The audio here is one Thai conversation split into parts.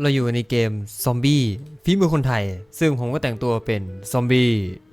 เราอยู่ในเกมซอมบี้ฝีมือคนไทย ซึ่งผมก็แต่งตัวเป็นซอมบี้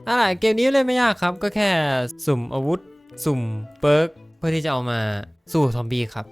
อะไรเกมนี้เล่นไม่ยากครับ ก็แค่สุ่มอาวุธ สุ่มเปิร์กเพื่อที่จะเอามาสู้ซอมบี้ครับ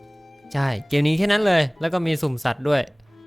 ใช่ เกมนี้แค่นั้นเลย แล้วก็มีสุ่มสัตว์ด้วย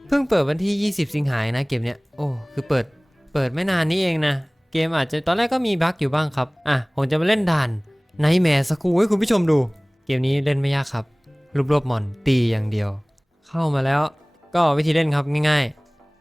เพิ่งเปิดวันที่ 20 สิงหาคมนะเกมเนี้ย โอ้ คือเปิด เปิดไม่นานนี้เองนะ เกมอาจจะตอนแรกก็มีบั๊กอยู่บ้างครับ อะ ผมจะมาเล่นด่านไนแมร์สกูให้คุณผู้ชมดู เกมนี้เล่นไม่ยากครับรูปรวบมอนตีอย่างเดียว เข้ามาแล้ว ก็วิธีเล่นครับง่าย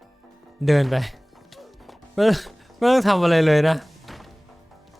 ๆ เดินไปไม่ต้องไม่ต้องทำอะไรเลยนะ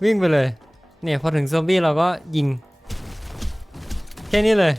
วิ่งไปเลย เนี่ยพอถึงซอมบี้เราก็ยิง แค่นี้เลย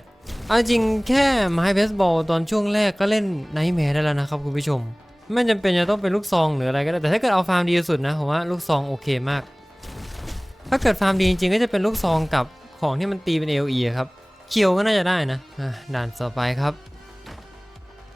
เอาจริงแค่ไม้เบสบอลตอนช่วงแรกก็เล่นไนท์แมร์ได้แล้วนะครับคุณผู้ชม ไม่จำเป็นจะต้องเป็นลูกซองหรืออะไรก็ได้ แต่ถ้าเกิดเอาฟาร์มดีสุดนะผมว่าลูกซองโอเคมาก ถ้าเกิดฟาร์มดีจริงๆก็จะเป็นลูกซองกับของที่มันตีเป็น AOE อะครับเคียวก็น่าจะได้นะอะด่านต่อไปครับ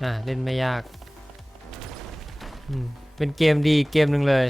อ่าเล่นไม่ยากอืมเป็นเกมดีเกมหนึ่งเลย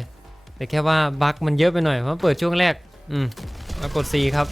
แต่แค่ว่าบั๊กมันเยอะไปหน่อยเพราะเปิดช่วงแรกอืมแล้วกด C ครับ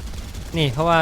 นี่เพราะว่า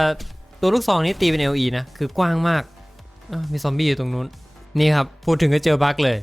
ตัวลูกซองนี้ตีเป็น LE นะ คือกว้างมากมีซอมบี้อยู่ตรงนู้น นี่ครับ พูดถึงก็เจอบั๊กเลย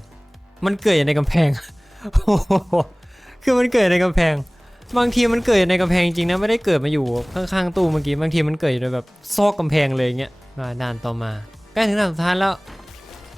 มันเกิดอยู่ในกำแพงโอ้โหคือมันเกิดในกำแพง บางทีมันเกิดอยู่ในกำแพงจริงนะ ไม่ได้เกิดมาอยู่ข้างๆตู้เมื่อกี้ บางทีมันเกิดอยู่ในแบบซอกกำแพงเลยเงี้ยมาด่านต่อมาใกล้ถึงด่านสุดท้ายแล้ว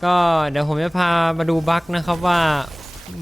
ก็เดี๋ยวผมจะพามาดูบั๊กนะครับว่า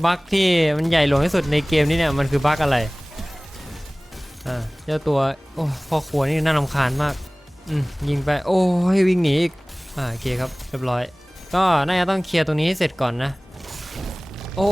บั๊กที่มันใหญ่หลวงที่สุดในเกมนี้เนี่ยมันคือบั๊กอะไรอ่าเจ้าตัวโอ้พ่อครัวนี่น่ารำคาญมากอืมยิงไปโอ้ยวิ่งหนีอีกอ่าโอเคครับเรียบร้อย ก็น่าจะต้องเคลียร์ตรงนี้ให้เสร็จก่อนนะ โอ้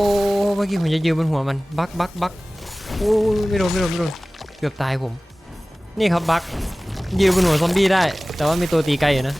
เมื่อกี้ผมจะยืนบนหัวมันบั๊กบั๊กบั๊กโอ้ไม่โดนไม่โดนไม่โดนเกือบตายผม นี่ครับบั๊กยืนบนหัวซอมบี้ได้ แต่ว่ามีตัวตีไกลอยู่นะ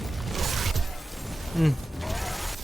อืม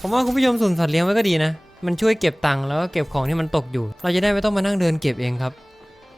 ผมว่าคุณผู้ชมสุ่มสัตว์เลี้ยงไว้ก็ดีนะ มันช่วยเก็บตังค์แล้วก็เก็บของที่มันตกอยู่ เราจะได้ไม่ต้องมานั่งเดินเก็บเองครับ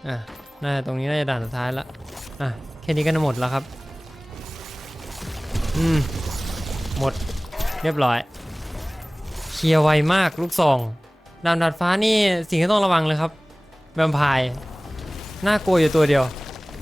อะน่าจะตรงนี้น่าจะด่านสุดท้ายละ อะแค่นี้ก็หมดแล้วครับ อืม หมด เรียบร้อย เคลียร์ไวมากลูกซองดาวดาดฟ้านี่สิ่งที่ต้องระวังเลยครับ แวมไพร์น่ากลัวอยู่ตัวเดียว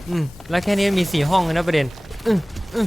อืม แล้วแค่นี้มีสี่ห้องเลยนะประเด็นอืมอืม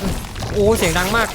อืมโอ้ เสียงดังมาก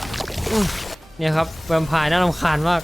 เนี่ยครับแวมไพร์น่ารำคาญมาก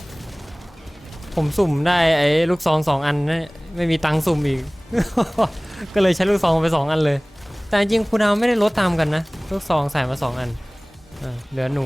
ผมสุ่มได้ไอ้ลูกซองสองอันนะไม่มีตังสุ่มอีก ก็เลยใช้ลูกซองไปสองอันเลย แต่จริงๆคุณดาวไม่ได้ลดตามกันนะ ลูกซองใส่มาสองอันอ่าเหลือหนู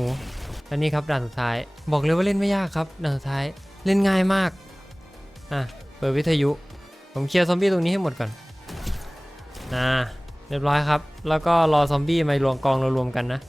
และนี่ครับด่านสุดท้าย บอกเลยว่าเล่นไม่ยากครับด่านสุดท้ายเล่นง่ายมากอะเปิดวิทยุ ผมเคลียร์ซอมบี้ตรงนี้ให้หมดก่อนนะเรียบร้อยครับ แล้วก็รอซอมบี้มารวมกองเรารวมกันนะ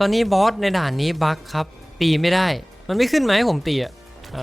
ตอนนี้บอสในด่านนี้บั๊กครับ ตีไม่ได้ มันไม่ขึ้นมาให้ผมตีอะ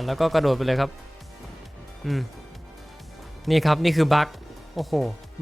แล้วก็กระโดดไปเลยครับ อืม นี่ครับนี่คือบั๊กโอ้โห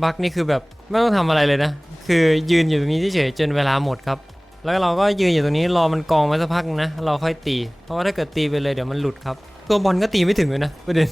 บั๊กนี่คือแบบไม่ต้องทำอะไรเลยนะ คือยืนอยู่ตรงนี้เฉยๆจนเวลาหมดครับ แล้วเราก็ยืนอยู่ตรงนี้รอมันกองมาสักพักนะ เราค่อยตี เพราะว่าถ้าเกิดตีไปเลยเดี๋ยวมันหลุดครับ ตัวบอลก็ตีไม่ถึงเลยนะประเด็น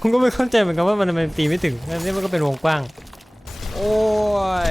ผมก็ไม่เข้าใจเหมือนกันว่ามันทำไมตีไม่ถึงนี่มันก็เป็นวงกว้าง โอ้ย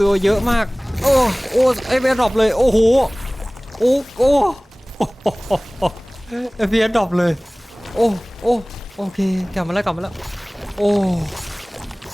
ตัวเยอะมาก โอ้โอ้ไอเบียดรอปเลยโอ้โหโอ้โอ้ไอเบียดรอปเลย โอ้โอ้โอเคกลับมาแล้วกลับมาแล้ว โอ้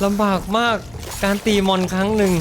ลำบากมากการตีมอนครั้งหนึ่ง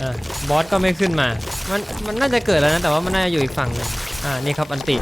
อะบอสก็ไม่ขึ้นมา มันมันน่าจะเกิดแล้วนะแต่ว่ามันน่าจะอยู่อีกฝั่งนึงอ่านี่ครับอันติ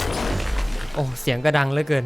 โอ้เสียงกระดังเหลือเกิน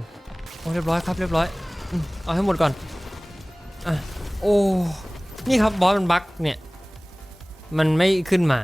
โอ้เรียบร้อยครับเรียบร้อยอเอาให้หมดก่อนอะโอ้นี่ครับบอสมันบั๊กเนี่ย มันไม่ขึ้นมา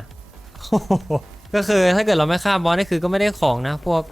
ก็คือถ้าเกิดเราไม่ฆ่าบอสนี่คือก็ไม่ได้ของนะ พวก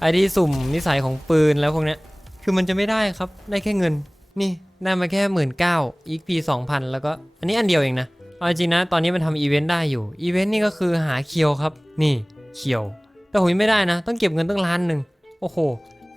ไอที่สุ่มนิสัยของปืนแล้วพวกเนี้ยคือมันจะไม่ได้ครับได้แค่เงิน นี่ได้มาแค่หมื่นเก้าอีกพีสองพันแล้วก็ อันนี้อันเดียวเองนะเอาจริงนะ ตอนนี้มันทำอีเวนต์ได้อยู่อีเวนต์นี่ก็คือหาเคียวครับ นี่เคียว แต่ผมยังไม่ได้นะ ต้องเก็บเงินตั้งล้านหนึ่งโอ้โห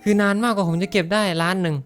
คือนานมากกว่าผมจะเก็บได้ล้านหนึ่ง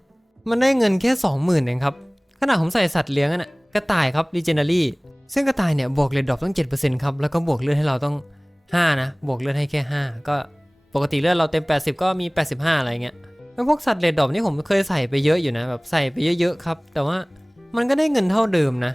มันได้เงินแค่สองหมื่นเองครับขนาดผมใส่สัตว์เลี้ยงอะน่ะกระต่ายครับ Legendary ซึ่งกระต่ายเนี่ยบวกเลดดรอปต้อง7%ครับแล้วก็บวกเลือดให้เราต้อง 5 นะ บวกเลือดให้แค่ 5 ก็ปกติเลือดเราเต็ม 80 ก็มี 85 อะไรเงี้ยแล้วพวกสัตว์เลดดรอปนี่ผมเคยใส่ไปเยอะอยู่นะแบบใส่ไปเยอะๆครับ แต่ว่ามันก็ได้เงินเท่าเดิมนะ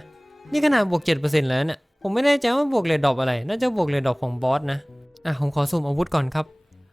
นี่ขนาดบวก 7%แล้วเนี่ยผมไม่แน่ใจว่าบวกเลดดรอปอะไร น่าจะบวกเลดดรอปของบอสนะอะผมขอสุ่มอาวุธก่อนครับ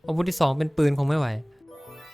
อาวุธที่สองเป็นปืนคงไม่ไหว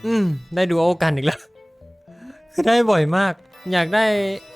อืม ได้ดูโอกันอีกแล้ว คือได้บ่อยมาก อยากได้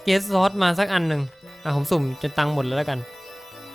เกสซอสมาสักอันหนึ่ง อะผมสุ่มจนตังค์หมดแล้วแล้วกัน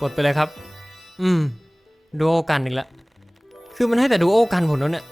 กดไปเลยครับ อืมดูโอกันอีกแล้วคือมันให้แต่ดูโอกันผมแล้วเนี่ย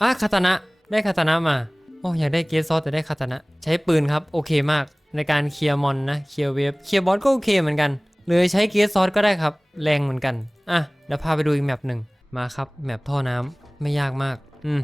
อะคาตานะได้คาตานะมาโอ้อยากได้เกสซอสแต่ได้คาตานะ ใช้ปืนครับ โอเคมากในการเคลียร์มอนนะเคลียร์เวฟเคลียร์บอสก็โอเคเหมือนกันเลยใช้เกสซอสก็ได้ครับ แรงเหมือนกันอะเดี๋ยวพาไปดูอีกแมปหนึ่งมาครับแมปท่อน้ำไม่ยากมาก อืม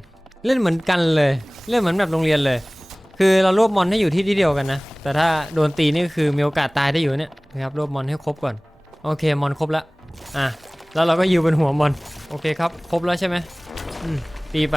เล่นเหมือนกันเลย เล่นเหมือนแบบโรงเรียนเลย คือเรารวบมอนให้อยู่ที่ที่เดียวกันนะ แต่ถ้าโดนตีนี่คือมีโอกาสตายได้อยู่เนี่ยนะครับรวบมอนให้ครบก่อน โอเคมอนครบแล้วอะแล้วเราก็ยิวเป็นหัวมอน โอเคครับ ครบแล้วใช่ไหมอืมตีไป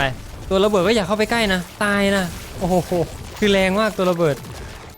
ตัวระเบิดก็อย่าเข้าไปใกล้นะ ตายนะ โอ้โห คือแรงมากตัวระเบิด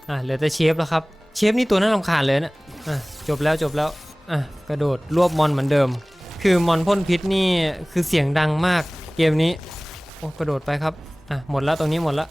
อะเหลือแต่เชฟแล้วครับ เชฟนี่ตัวน่ารำคาญเลยนะอะจบแล้วจบแล้ว อะกระโดดรวบมอนเหมือนเดิม คือมอนพ่นพิษนี่คือเสียงดังมากเกมนี้ โอ้กระโดดไปครับ อะหมดแล้วตรงนี้หมดแล้ว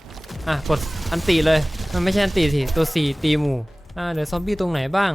อะกดอันตีเลย มันไม่ใช่อันตีสิตัว 4 ตีหมู่อะเดี๋ยวซอมบี้ตรงไหนบ้าง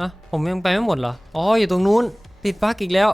อะผมยังไปไม่หมดเหรอ อ๋ออยู่ตรงนู้นติดบั๊กอีกแล้ว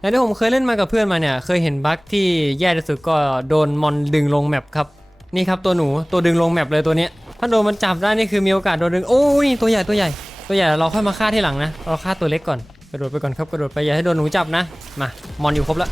แล้วที่ผมเคยเล่นมากับเพื่อนมาเนี่ยเคยเห็นบั๊กที่แย่ที่สุดก็โดนมอนดึงลงแมปครับนี่ครับตัวหนูตัวดึงลงแมปเลยตัวเนี้ยถ้าโดนมันจับได้นี่คือมีโอกาสโดนดึงโอ้ยตัวใหญ่ตัวใหญ่ ตัวใหญ่เราค่อยมาฆ่าที่หลังนะเราฆ่าตัวเล็กก่อนกระโดดไปก่อนครับกระโดดไปอย่าให้โดนหนูจับนะมามอนอยู่ครบแล้ว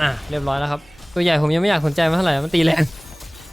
อะเรียบร้อยแล้วครับ ตัวใหญ่ผมยังไม่อยากสนใจมันเท่าไหร่มันตีแรง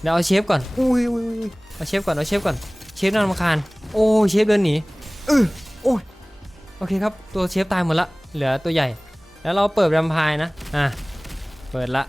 เดี๋ยวเอาเชฟก่อนอุ้ยอุ้ยอุ้ยเอาเชฟก่อนเอาเชฟก่อนเชฟน่ารำคาญโอ้เชฟเดินหนีเออโอ้ยโอเคครับตัวเชฟตายหมดละเหลือตัวใหญ่ แล้วเราเปิดแรมไพร์นะอะเปิดละ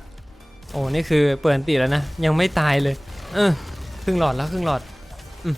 โอ้นี่คือเปิดอันติแล้วนะยังไม่ตายเลยเออครึ่งหลอดแล้วครึ่งหลอดอืม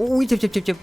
อุ้ยเจ็บเจ็บเจ็บเจ็บ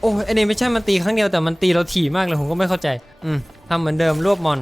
โอ้ยไอเนไม่ใช่มันตีครั้งเดียวแต่มันตีเราถี่มากเลยผมก็ไม่เข้าใจอืมทำเหมือนเดิมรวบมอน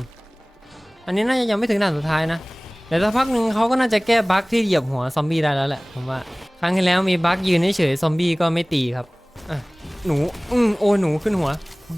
อันนี้น่าจะยังไม่ถึงด่านสุดท้ายนะเดี๋ยวสักพักหนึ่งเขาก็น่าจะแก้บั๊กที่เหยียบหัวซอมบี้ได้แล้วแหละผมว่า ครั้งที่แล้วมีบั๊กยืนเฉยซอมบี้ก็ไม่ตีครับอะหนูอืมโอ้หนูขึ้นหัว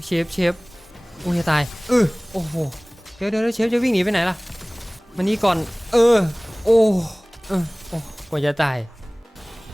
เชฟเชฟโอ้ยตายเออโอ้โหเดี๋ยวเดี๋ยวเดี๋ยวเชฟจะวิ่งหนีไปไหนล่ะมานี่ก่อน เออ โอ้เออโอ้กว่าจะตาย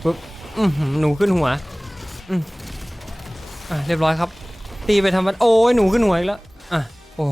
ปุ๊บอือหนูขึ้นหัวอืมอะเรียบร้อยครับ ตีไปทำมันโอ้ยหนูขึ้นหัวอีกแล้วอะโอ้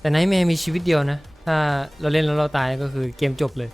แต่ไนท์แมร์มีชีวิตเดียวนะ ถ้าเราเล่นแล้วเราตายก็คือเกมจบเลย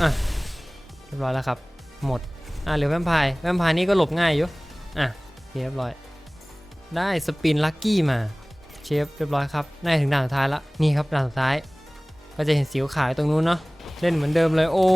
อะ เรียบร้อยแล้วครับ หมด อะเหลือแวมพร์แวมพร์นี่ก็หลบง่ายอยู่ อะเคเรียบร้อย ได้สปินลัคกี้มา เชฟเรียบร้อยครับน่าถึงด่านสุดท้ายละ นี่ครับด่านสุดท้าย ก็จะเห็นสิวขาวอยู่ตรงนู้นเนาะ เล่นเหมือนเดิมเลย โอ้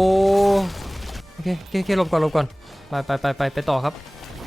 โอเคโอเคโอเคหลบก่อนหลบก่อน ไปไปไปไปไปต่อครับ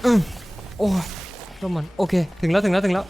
อืมโอ้ยลงมัน โอเค ถึงแล้วถึงแล้วถึงแล้ว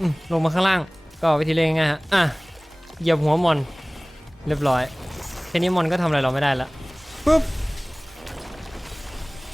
อืมลงมาข้างล่าง ก็วิธีเล่นง่ายฮะ อะ เหยียบหัวมอน เรียบร้อยแค่นี้มอนก็ทำอะไรเราไม่ได้ละปุ๊บ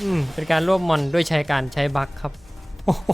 อืมเป็นการรวบมอนด้วยใช้การใช้บั๊กครับโอ้โห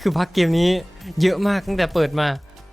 คือบั๊กเกมนี้เยอะมากตั้งแต่เปิดมา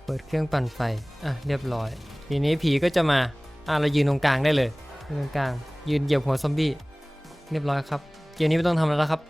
เปิดเครื่องปั่นไฟอะเรียบร้อย ทีนี้ผีก็จะมาอะเรายืนตรงกลางได้เลยยืนตรงกลาง ยืนเหยียบหัวซอมบี้เรียบร้อยครับเกมนี้ไม่ต้องทำแล้วนะครับ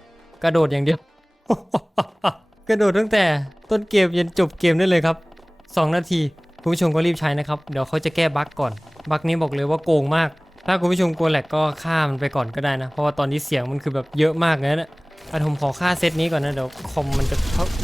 กระโดดอย่างเดียวกระโดดตั้งแต่ต้นเกมยันจบเกมได้เลยครับ 2 นาที คุณผู้ชมก็รีบใช้นะครับ เดี๋ยวเขาจะแก้บั๊กก่อน บั๊กนี้บอกเลยว่าโกงมาก ถ้าคุณผู้ชมกลัวแหลกก็ฆ่ามันไปก่อนก็ได้นะ เพราะว่าตอนนี้เสียงมันคือแบบเยอะมากเลยนะอะผมขอฆ่าเซตนี้ก่อนนะ เดี๋ยวคอมมันจะ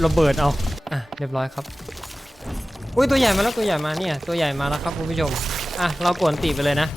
ระเบิดเอา อะเรียบร้อยครับ อุ้ยตัวใหญ่มาแล้วตัวใหญ่มาเนี่ย ตัวใหญ่มาแล้วครับคุณผู้ชม อะเรากดอันติไปเลยนะ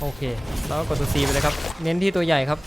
โอเคแล้วก็กดตัว C ไปเลยครับ เน้นที่ตัวใหญ่ครับ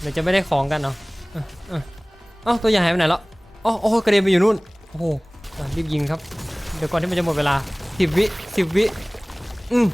เดี๋ยวจะไม่ได้ของกันเนาะอ้าเอ้าเอ้าตัวใหญ่หายไปไหนแล้วอ๋อโอ้กระเด็นไปอยู่นู่น โอ้โหอะรีบยิงครับ ดี๋ยวก่อนที่มันจะหมดเวลาสิบวิสิบวิอืม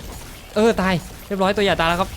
เออตายเรียบร้อยตัวใหญ่ตายแล้วครับ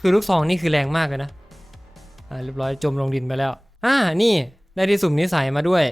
คือลูกซองนี่คือแรงมากเลยนะอ่าเรียบร้อยจมลงดินไปแล้วอ่านี่ได้ที่สุ่มนิสัยมาด้วย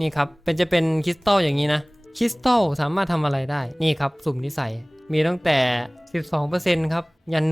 นี่ครับเป็นจะเป็นคริสตัลอย่างนี้นะคริสตัลสามารถทำอะไรได้นี่ครับสุ่มนิสัยมีตั้งแต่ 12%ครับ ยัน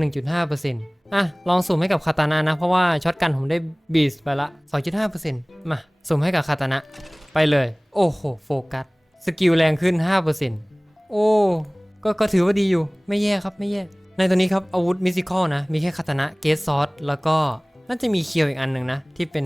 1.5%อะ ลองสุ่มให้กับคาตานะนะ เพราะว่าช็อตกันผมได้บีสไปละ 2.5%มา สุ่มให้กับคาตานะ ไปเลย โอ้โห โฟกัส สกิลแรงขึ้น 5%โอ้ ก็ก็ถือว่าดีอยู่ ไม่แย่ครับไม่แย่ ในตัวนี้ครับอาวุธมิสิคอลนะ มีแค่คาตนะเกสซอสแล้วก็น่าจะมีเคียวอีกอันหนึ่งนะ ที่เป็น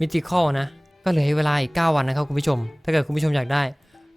มิติคอลนะ ก็เหลือให้เวลาอีก 9 วันนะครับคุณผู้ชม ถ้าเกิดคุณผู้ชมอยากได้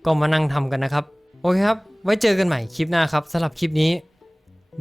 ก็มานั่งทำกันนะครับ โอเคครับ ไว้เจอกันใหม่คลิปหน้าครับสำหรับคลิปนี้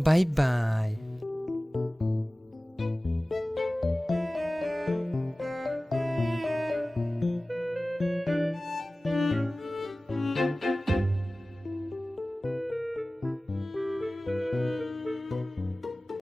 บายบาย